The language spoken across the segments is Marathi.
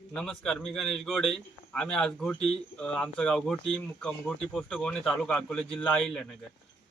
नमस्कार मी गणेश गोडे. आम्ही आज घोटी आमचं गाव घोटी मुक्काम घोटी पोस्ट गोणे तालुका अकोले जिल्हा अहिल्यानगर.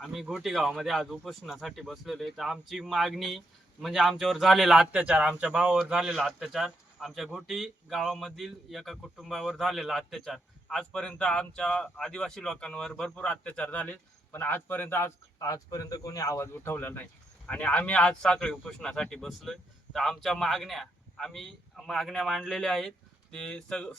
आम्ही घोटी गावामध्ये आज उपोषणासाठी बसलेलो आहे. तर आमची मागणी म्हणजे आमच्यावर झालेला अत्याचार आमच्या भावावर झालेला अत्याचार आमच्या घोटी गावामधील एका कुटुंबावर झालेला अत्याचार. आजपर्यंत आमच्या आदिवासी लोकांवर भरपूर अत्याचार झाले पण आजपर्यंत आज आजपर्यंत कोणी आवाज उठवला नाही. आणि आम्ही आज साखळी उपोषणासाठी बसलोय. तर आमच्या मागण्या आम्ही मागण्या मांडलेल्या आहेत. ते स-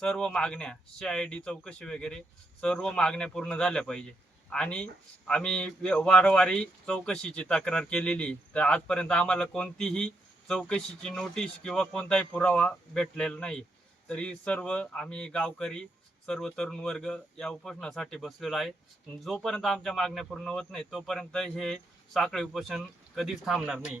सर्व मागण्या सी आय डी चौकशी वगैरे सर्व मागण्या पूर्ण झाल्या पाहिजे. आणि आम्ही वारंवारी चौकशीची तक्रार केलेली तर आजपर्यंत आम्हाला कोणतीही चौकशीची नोटीस किंवा कोणताही पुरावा भेटलेला नाही. तरी सर्व आम्ही गावकरी सर्व तरुण वर्ग या उपोषणासाठी बसलेलो आहे. जोपर्यंत आमच्या मागण्या पूर्ण होत नाही तोपर्यंत हे साखळी उपोषण कधीच थांबणार नाही.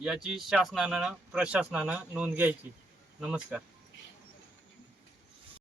याची शासनानं प्रशासनानं नोंद घ्यायची. नमस्कार.